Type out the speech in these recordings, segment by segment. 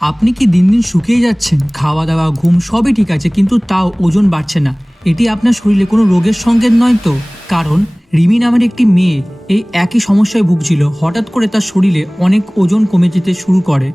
আপনি কি দিন দিন শুকিয়ে যাচ্ছেন? খাওয়া দাওয়া, ঘুম সবই ঠিক আছে, কিন্তু তাও ওজন বাড়ছে না। এটি আপনার শরীরে কোনো রোগের সংকেত নয় তো? কারণ, রিমি নামের একটি মেয়ে এই একই সমস্যায় ভুগছিল। হঠাৎ করে তার শরীরে অনেক ওজন কমে যেতে শুরু করে।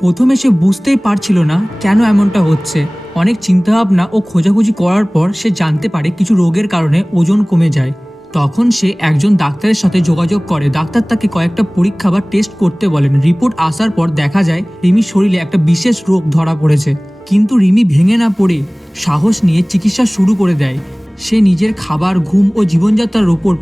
প্রথমে সে বুঝতেই পারছিল না কেন এমনটা হচ্ছে। অনেক চিন্তাভাবনা ও খোঁজাখুঁজি করার পর সে জানতে পারে কিছু রোগের কারণে ওজন কমে যায়। তখন সে একজন ডাক্তারের সাথে যোগাযোগ করে। ডাক্তার তাকে কয়েকটা পরীক্ষা বা টেস্ট করতে বলেন। রিপোর্ট আসার পর দেখা যায়, রিমির শরীরে একটা বিশেষ রোগ ধরা পড়েছে। কিন্তু রিমি ভেঙে না পড়ে সাহস নিয়ে চিকিৎসা শুরু করে দেয়। সে নিজের খাবার, ঘুম ও জীবনযাত্রার ওপর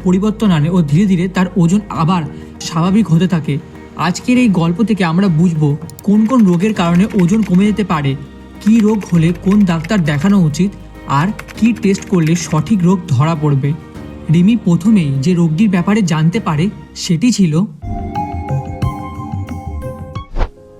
পরিবর্তন আনে ও ধীরে ধীরে তার ওজন আবার স্বাভাবিক হতে থাকে। আজকের এই গল্প থেকে আমরা বুঝব কোন কোন রোগের কারণে ওজন কমে যেতে পারে, কি রোগ হলে কোন ডাক্তার দেখানো উচিত, আর কী টেস্ট করলে সঠিক রোগ ধরা পড়বে। রিমি প্রথমেই যে রোগটির ব্যাপারে জানতে পারে, সেটি ছিল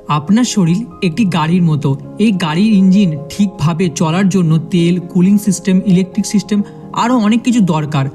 আপনার শরীর একটি গাড়ির মতো। এই গাড়ির ইঞ্জিন ঠিকভাবে চলার জন্য তেল, কুলিং সিস্টেম, ইলেকট্রিক সিস্টেম আরও অনেক কিছু দরকার।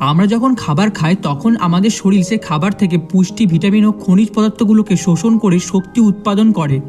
আমরা যখন খাবার খাই, তখন আমাদের শরীর সে খাবার থেকে পুষ্টি, ভিটামিন ও খনিজ পদার্থগুলোকে শোষণ করে শক্তি উৎপাদন করে।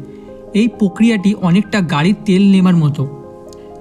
এই প্রক্রিয়াটি অনেকটা গাড়ির তেল নেবার মতো।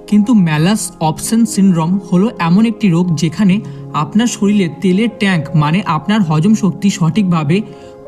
কিন্তু ম্যালাস অপশন সিনড্রোম হলো এমন একটি রোগ যেখানে আপনার শরীরে তেলের ট্যাঙ্ক মানে আপনার হজম শক্তি সঠিকভাবে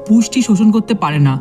পুষ্টি শোষণ করতে পারে না।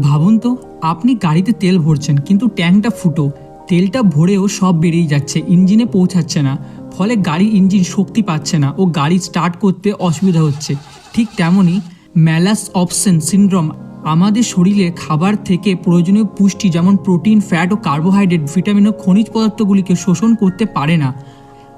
ভাবুন তো, আপনি গাড়িতে তেল ভরছেন, কিন্তু ট্যাঙ্কটা ফুটো, তেলটা ভরেও সব বেরিয়ে যাচ্ছে, ইঞ্জিনে পৌঁছাচ্ছে না, ফলে গাড়ির ইঞ্জিন শক্তি পাচ্ছে না ও গাড়ি স্টার্ট করতে অসুবিধা হচ্ছে। ঠিক তেমনই ম্যালাস অপশন সিনড্রোম আমাদের শরীরে খাবার থেকে প্রয়োজনীয় পুষ্টি যেমন প্রোটিন, ফ্যাট ও কার্বোহাইড্রেট, ভিটামিন ও খনিজ পদার্থগুলিকে শোষণ করতে পারে না।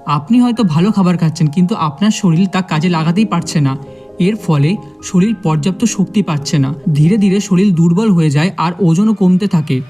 আপনি হয়তো ভালো খাবার খাচ্ছেন, কিন্তু আপনার শরীর তা কাজে লাগাতেই পারছে না। এর ফলে শরীর পর্যাপ্ত শক্তি পাচ্ছে না। ধীরে ধীরে শরীর দুর্বল হয়ে যায় আর ওজনও কমতে থাকে।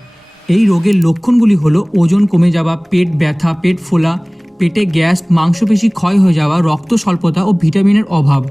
এই রোগের লক্ষণগুলি হলো ওজন কমে যাওয়া, পেট ব্যথা, পেট ফোলা, পেটে গ্যাস, মাংসপেশি ক্ষয় হয়ে যাওয়া, রক্ত স্বল্পতা ও ভিটামিনের অভাব।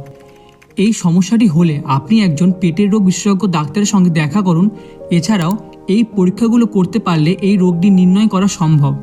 এই সমস্যাটি হলে আপনি একজন পেটের রোগ বিশেষজ্ঞ ডাক্তারের সঙ্গে দেখা করুন। এছাড়াও এই পরীক্ষাগুলো করতে পারলে এই রোগটি নির্ণয় করা সম্ভব।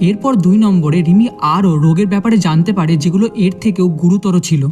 এরপর দুই নম্বরে রিমি আরও রোগের ব্যাপারে জানতে পারে যেগুলো এর থেকেও গুরুতর ছিল।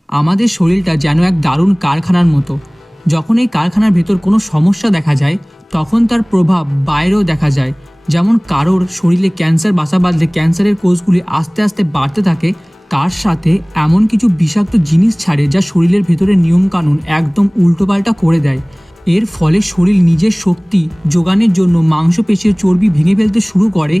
আমাদের শরীরটা যেন এক দারুণ কারখানার মতো। যখন এই কারখানার ভেতর কোনো সমস্যা দেখা যায়, তখন তার প্রভাব বাইরেও দেখা যায়। যেমন কারোর শরীরে ক্যান্সার, বাসা বাঁধলে ক্যান্সারের কোষগুলি আস্তে আস্তে বাড়তে থাকে তার সাথে এমন কিছু বিষাক্ত জিনিস ছাড়ে যা শরীরের ভেতরে নিয়মকানুন একদম উল্টোপাল্টা করে দেয়। এর ফলে শরীর নিজের শক্তি যোগানের জন্য মাংসপেশির চর্বি ভেঙে ফেলতে শুরু করে।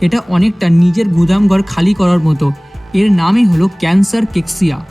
এটা অনেকটা নিজের গুদামঘর খালি করার মতো। এর নামই হলো ক্যান্সার কেক্সিয়া।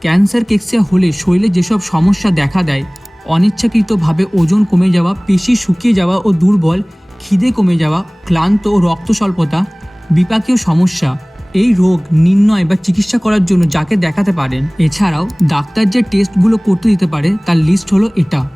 ক্যান্সার কেক্সিয়া হলে শরীরে যেসব সমস্যা দেখা দেয়, অনিচ্ছাকৃতভাবে ওজন কমে যাওয়া, পেশি শুকিয়ে যাওয়া ও দুর্বল, খিদে কমে যাওয়া, ক্লান্ত ও রক্তস্বল্পতা, বিপাকীয় সমস্যা এই রোগ নির্ণয় বা চিকিৎসা করার জন্য যাকে দেখাতে পারেন, এছাড়াও ডাক্তার যে টেস্টগুলো করতে দিতে পারে, তার লিস্ট হলো এটা।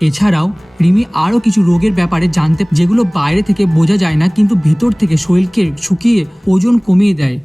এছাড়াও রিমি আরও কিছু রোগের ব্যাপারে জানতে, যেগুলো বাইরে থেকে বোঝা যায় না, কিন্তু ভেতর থেকে শরীরকে শুকিয়ে ওজন কমিয়ে দেয়।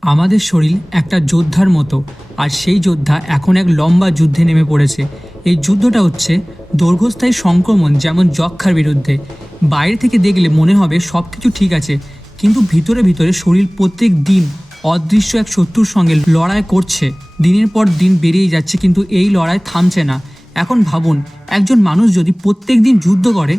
আমাদের শরীর একটা যোদ্ধার মতো, আর সেই যোদ্ধা এখন এক লম্বা যুদ্ধে নেমে পড়েছে। এই যুদ্ধটা হচ্ছে দীর্ঘস্থায়ী সংক্রমণ, যেমন যক্ষার বিরুদ্ধে। বাইরে থেকে দেখলে মনে হবে সব কিছু ঠিক আছে, কিন্তু ভিতরে ভিতরে শরীর প্রত্যেক দিন অদৃশ্য এক শত্রুর সঙ্গে লড়াই করছে। দিনের পর দিন বেরিয়ে যাচ্ছে, কিন্তু এই লড়াই থামছে না। এখন ভাবুন, একজন মানুষ যদি প্রত্যেক দিন যুদ্ধ করে,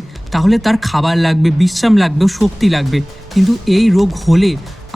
তাহলে তার খাবার লাগবে, বিশ্রাম লাগবে, শক্তি লাগবে। কিন্তু এই রোগ হলে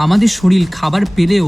আমাদের শরীর খাবার পেলেও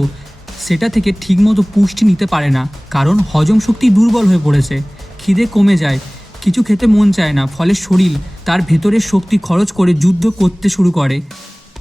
সেটা থেকে ঠিকমতো পুষ্টি নিতে পারে না, কারণ হজম শক্তি দুর্বল হয়ে পড়েছে। খিদে কমে যায় কিছু খেতে মন চায় না, ফলে শরীর তার ভেতরের শক্তি খরচ করে যুদ্ধ করতে শুরু করে।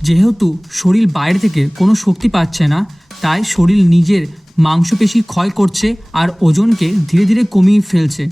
যেহেতু শরীর বাইরে থেকে কোনো শক্তি পাচ্ছে না, তাই শরীর নিজের মাংসপেশি ক্ষয় করছে আর ওজনকে ধীরে ধীরে কমিয়ে ফেলছে।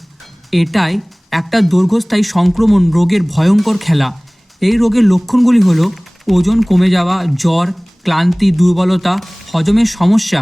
এটাই একটা দীর্ঘস্থায়ী সংক্রমণ রোগের ভয়ঙ্কর খেলা। এই রোগের লক্ষণগুলি হলো ওজন কমে যাওয়া, জ্বর, ক্লান্তি, দুর্বলতা, হজমের সমস্যা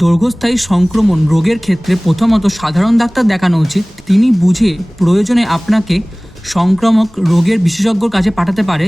দীর্ঘস্থায়ী সংক্রমণ রোগের ক্ষেত্রে প্রথমত সাধারণ ডাক্তার দেখানো উচিত। তিনি বুঝে প্রয়োজনে আপনাকে সংক্রামক রোগের বিশেষজ্ঞর কাছে পাঠাতে পারে।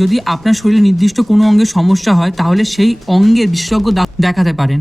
যদি আপনার শরীরে নির্দিষ্ট কোনো অঙ্গে সমস্যা হয়, তাহলে সেই অঙ্গের বিশেষজ্ঞ দেখাতে পারেন।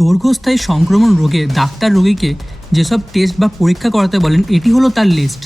দীর্ঘস্থায়ী সংক্রমণ রোগে ডাক্তার রোগীকে যেসব টেস্ট বা পরীক্ষা করাতে বলেন, এটি হলো তার লিস্ট।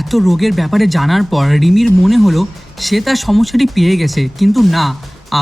এত রোগের ব্যাপারে জানার পর রিমির মনে হলো সে তার সমস্যাটি পেয়ে গেছে, কিন্তু না,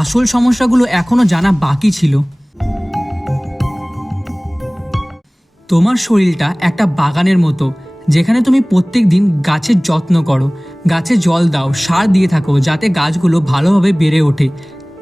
আসল সমস্যাগুলো এখনও জানা বাকি ছিল। তোমার শরীরটা একটা বাগানের মতো, যেখানে তুমি প্রত্যেক দিন গাছের যত্ন করো, গাছে জল দাও, সার দিয়ে থাকো, যাতে গাছগুলো ভালোভাবে বেড়ে ওঠে।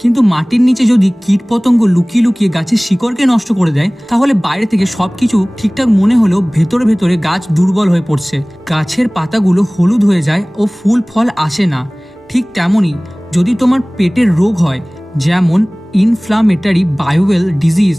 কিন্তু মাটির নিচে যদি কীটপতঙ্গ লুকিয়ে লুকিয়ে গাছের শিকড়কে নষ্ট করে দেয়, তাহলে বাইরে থেকে সব কিছু ঠিকঠাক মনে হলেও ভেতরে ভেতরে গাছ দুর্বল হয়ে পড়ছে। গাছের পাতাগুলো হলুদ হয়ে যায় ও ফুল ফল আসে না। ঠিক তেমনই যদি তোমার পেটের রোগ হয়, যেমন ইনফ্লামেটারি বায়োয়েল ডিজিজ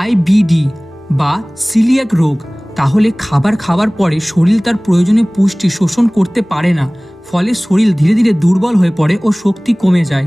আইবিডি বা সিলিয়াক রোগ, তাহলে খাবার খাবার পরে শরীর তার প্রয়োজনীয় পুষ্টি শোষণ করতে পারে না, ফলে শরীর ধীরে ধীরে দুর্বল হয়ে পড়ে ও শক্তি কমে যায়।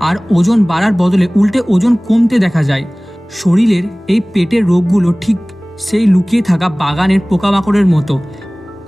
আর ওজন বাড়ার বদলে উল্টে ওজন কমতে দেখা যায়। শরীরের এই পেটের রোগগুলো ঠিক সেই লুকিয়ে থাকা বাগানের পোকামাকড়ের মতো।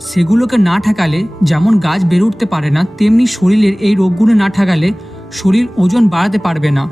সেগুলোকে না ঠেকালে যেমন গাছ বেড়ে উঠতে পারে না, তেমনি শরীরের এই রোগগুলো না ঠেকালে শরীর ওজন বাড়াতে পারবে না।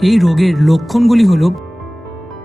এই রোগের লক্ষণগুলি হলো,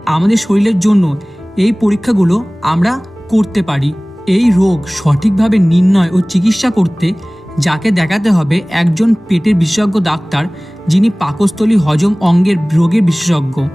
আমাদের শরীরের জন্য এই পরীক্ষাগুলো আমরা করতে পারি। এই রোগ সঠিকভাবে নির্ণয় ও চিকিৎসা করতে যাকে দেখাতে হবে একজন পেটের বিশেষজ্ঞ ডাক্তার যিনি পাকস্থলী হজম অঙ্গের রোগের বিশেষজ্ঞ।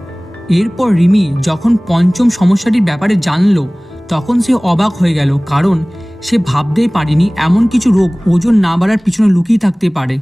এরপর রিমি যখন পঞ্চম সমস্যাটির ব্যাপারে জানলো, তখন সে অবাক হয়ে গেল কারণ সে ভাবতেই পারেনি এমন কিছু রোগ ওজন না বাড়ার পিছনে লুকিয়ে থাকতে পারে।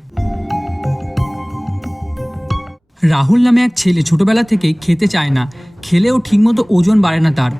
রাহুল নামে এক ছেলে ছোটবেলা থেকেই খেতে চায় না। খেলেও ঠিকমতো ওজন বাড়ে না তার।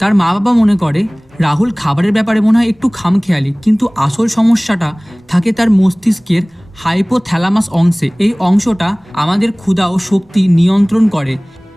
তার মা বাবা মনে করে, রাহুল খাবারের ব্যাপারে মনে হয় একটু খামখেয়ালি, কিন্তু আসল সমস্যাটা থাকে তার মস্তিষ্কের হাইপোথ্যালামাস অংশে। এই অংশটা আমাদের ক্ষুধা ও শক্তি নিয়ন্ত্রণ করে,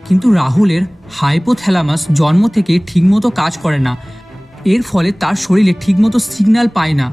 কিন্তু রাহুলের হাইপোথ্যালামাস জন্ম থেকে ঠিকমতো কাজ করে না। এর ফলে তার শরীরে ঠিকমতো সিগন্যাল পায় না,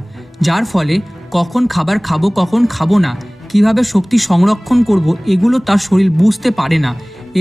যার ফলে কখন খাবার খাব, কখন খাব না, কীভাবে শক্তি সংরক্ষণ করব, এগুলো তার শরীর বুঝতে পারে না।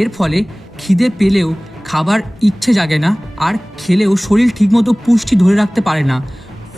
এর ফলে খিদে পেলেও খাবার ইচ্ছে জাগে না আর খেলেও শরীর ঠিকমতো পুষ্টি ধরে রাখতে পারে না।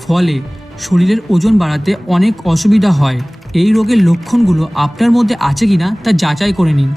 ফলে শরীরের ওজন বাড়াতে অনেক অসুবিধা হয়। এই রোগের লক্ষণগুলো আপনার মধ্যে আছে কি না তা যাচাই করে নিন।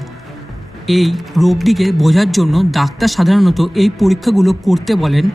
এই রোগটিকে বোঝার জন্য ডাক্তার সাধারণত এই পরীক্ষাগুলো করতে বলেন।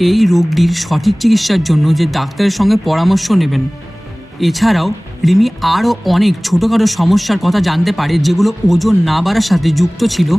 এই রোগটির সঠিক চিকিৎসার জন্য যে ডাক্তারের সঙ্গে পরামর্শ নেবেন। এছাড়াও রিমি আরও অনেক ছোটোখাটো সমস্যার কথা জানতে পারে যেগুলো ওজন না বাড়ার সাথে যুক্ত ছিল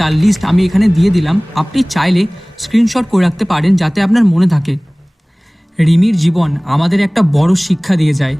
তার লিস্ট আমি এখানে দিয়ে দিলাম। আপনি চাইলে স্ক্রিনশট করে রাখতে পারেন যাতে আপনার মনে থাকে। রিমির জীবন আমাদের একটা বড় শিক্ষা দিয়ে যায়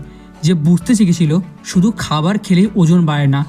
যে বুঝতে শিখেছিল, শুধু খাবার খেলেই ওজন বাড়ে না।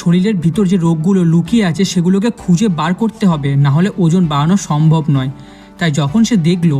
শরীরের ভিতর যে রোগগুলো লুকিয়ে আছে সেগুলোকে খুঁজে বার করতে হবে, না হলে ওজন বাড়ানো সম্ভব নয়। তাই যখন সে দেখল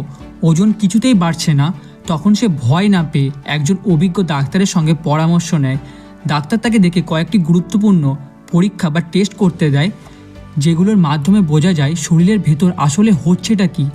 ওজন কিছুতেই বাড়ছে না, তখন সে ভয় না পেয়ে একজন অভিজ্ঞ ডাক্তারের সঙ্গে পরামর্শ নেয়। ডাক্তার তাকে দেখে কয়েকটি গুরুত্বপূর্ণ পরীক্ষা বা টেস্ট করতে দেয়। যেগুলোর মাধ্যমে বোঝা যায় শরীরের ভেতর আসলে হচ্ছেটা কি।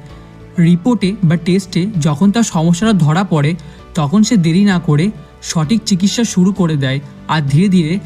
রিপোর্টে বা টেস্টে যখন তার সমস্যাটা ধরা পড়ে, তখন সে দেরি না করে সঠিক চিকিৎসা শুরু করে দেয় আর ধীরে ধীরে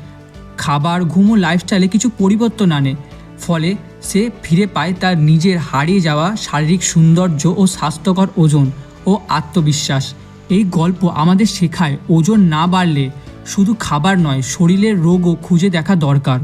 খাবার, ঘুম ও লাইফস্টাইলে কিছু পরিবর্তন আনে। ফলে সে ফিরে পায় তার নিজের হারিয়ে যাওয়া শারীরিক সৌন্দর্য ও স্বাস্থ্যকর ওজন ও আত্মবিশ্বাস। এই গল্প আমাদের শেখায় ওজন না বাড়লে শুধু খাবার নয়, শরীরের রোগও খুঁজে দেখা দরকার।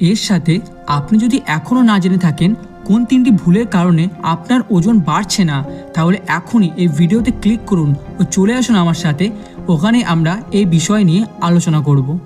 এর সাথে আপনি যদি এখনও না জেনে থাকেন কোন তিনটি ভুলের কারণে আপনার ওজন বাড়ছে না, তাহলে এখনই এই ভিডিওতে ক্লিক করুন ও চলে আসুন আমার সাথে। ওখানে আমরা এই বিষয় নিয়ে আলোচনা করব।